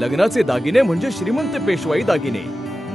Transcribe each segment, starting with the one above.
लग्नाचे दागिने म्हणजे श्रीमंत पेशवाई दागिने.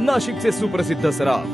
नाशिकचे सुप्रसिद्ध सराफ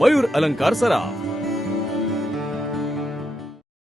मयूर अलंकार सराफ.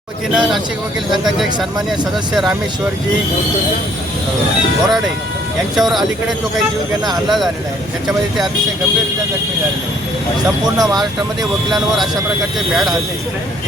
वतीनं नाशिक वकील संघाचे एक सन्मान्य सदस्य रामेश्वरजी बोराडे यांच्यावर अलीकडे जो काही जीवघेणा हल्ला झालेला आहे. त्याच्यामध्ये ते अतिशय गंभीररित्या जखमी झालेले आहे संपूर्ण महाराष्ट्रामध्ये वकिलांवर अशा प्रकारचे भ्याड हल्ले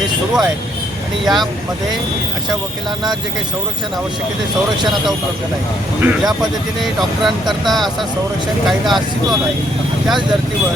हे सुरू आहेत. आणि यामध्ये अशा वकिलांना जे काही संरक्षण आवश्यक आहे ते संरक्षण आता उपलब्ध नाही. या पद्धतीने डॉक्टरांकरता असा संरक्षण कायदा अस्तित्वात आहे त्याच धर्तीवर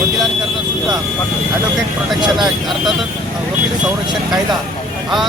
वकिलांकरता सुद्धा ॲडव्होकेट प्रोटेक्शन ॲक्ट अर्थातच वकील संरक्षण कायदा हा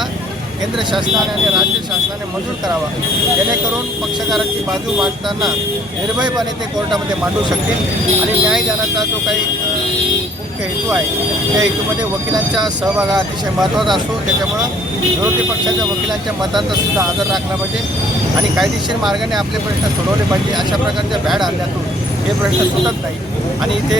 केंद्र शासनाने आणि राज्य शासनाने मंजूर करावा. जेणेकरून पक्षकारांची बाजू मांडताना निर्भयपणे ते कोर्टामध्ये मांडू शकतील आणि न्याय देण्याचा जो काही मुख्य हेतू आहे त्या हेतूमध्ये वकिलांचा सहभाग हा अतिशय महत्त्वाचा असतो. त्याच्यामुळं विरोधी पक्षाच्या वकिलांच्या मतांचा सुद्धा आदर राखला पाहिजे आणि कायदेशीर मार्गाने आपले प्रश्न सोडवले पाहिजे अशा प्रकारच्या भॅड हल्ल्यातून हे प्रश्न सुटत नाही. आणि इथे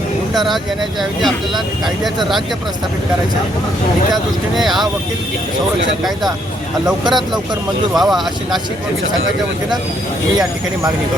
गुंडाराज येण्याच्या ऐवजी आपल्याला कायद्याचं राज्य प्रस्थापित करायचं आहे. त्या दृष्टीने हा वकील संरक्षण कायदा लवकरात लवकर मंजूर व्हावा अशी नाशिक वकील संघाच्या वतीनं मी या ठिकाणी मागणी करतो.